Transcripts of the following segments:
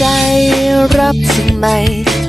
ใจรับสิ่งใหม่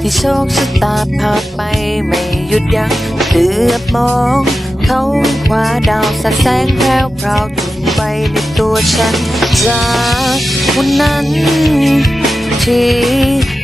ที่โชคชะตาพาไปไม่หยุดยัง้งเหลือบมอง เขาคว้าดาวสาดแสงแพรวพราวจุดไปในตัวฉันจากวันนั้นที่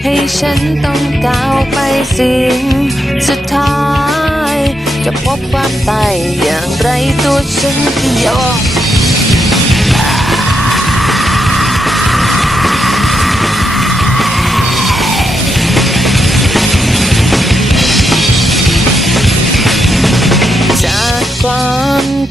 ให้ฉันต้องก้าวไปสิ่งสุดท้าย จะพบความตายอย่างไรตัวฉันก็ยอม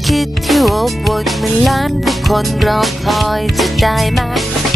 คิดที่วกวนเหมือนล้านผู้คนรอคอยจะได้มา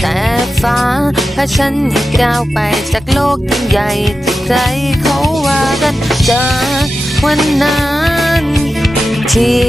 แต่ฟ้าพาฉันให้ก้าวไปจากโลกยิ่งใหญ่ที่ใครเขาว่ากันจากวันนั้นที่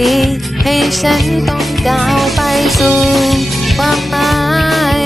ให้ฉันต้องก้าวไปสู่ความหมาย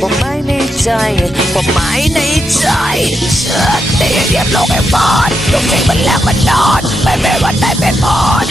ความหมายในใจความหมายในใจฉันได้เรียบโลกให้ฟอดทุกสิ่งมันแลกมันนอนไม่เป็นวันใดเป็นพอด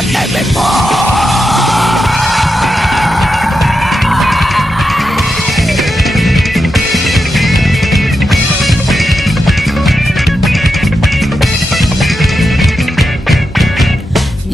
วันใดเป็นพ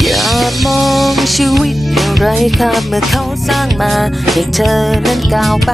อย่ามองชีวิตอย่างไรค่าเมื่อเขาสร้างมาให้เธอนั้นก้าวไป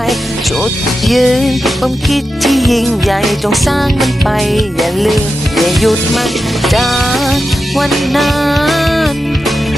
จุดยืนความคิดที่ยิ่งใหญ่จงสร้างมันไป อย่าลืมอย่าหยุดมันจากวันนั้น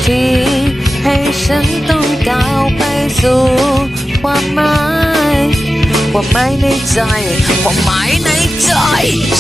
ที่ให้ฉันต้องก้าวไปสู่ความหมายความหมายในใจความหมายในใจ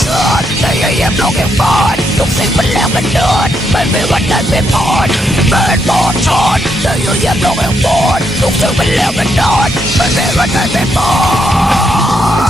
ฉันได้เยียบลกแห่งบอดทุกสิ่งมันแล้วมันเดินไม่มีวันใดเป็นพอดเป็นบอดชอนได้เยียบลกแห่งบอดทุกสิ่งมันแล้วมันเดินไม่มีวันใดเป็นพอ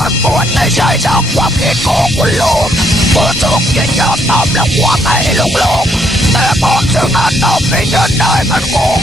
ดปวดในใจจากความคิดของคนโลกเปิดทุกยินยอมตามและความให้ลงโลก แต่พอถึงนั้นต้องไม่เดินได้มันคง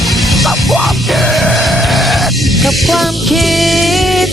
กับความคิดกับความคิด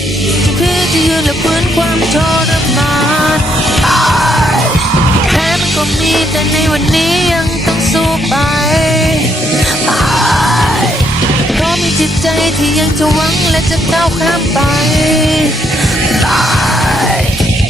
ที่จะยืนและฟื้นความทรมานตายแพ้มันก็มีแต่ในวันนี้ยังต้องสู้ไปตายเพราะมีจิตใจที่ยังจะหวังและจะก้าวข้ามไปตาย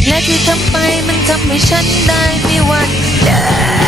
และที่ทำไปมันทำให้ฉันได้มีวันเดิน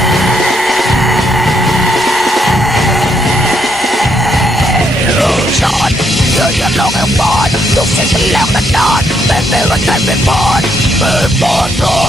ดทุกสิ่งมันแล้วมันนอนไม่เป็นวันไหนเป็นบอดเป็นบอดรอ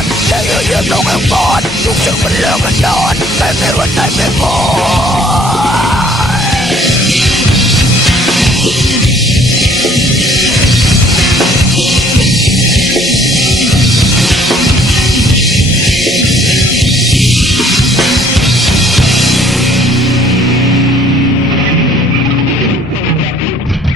นเธออย่าลองให้บอดทุกสิ่งมันแล้วมันนอนไม่เป็นวัน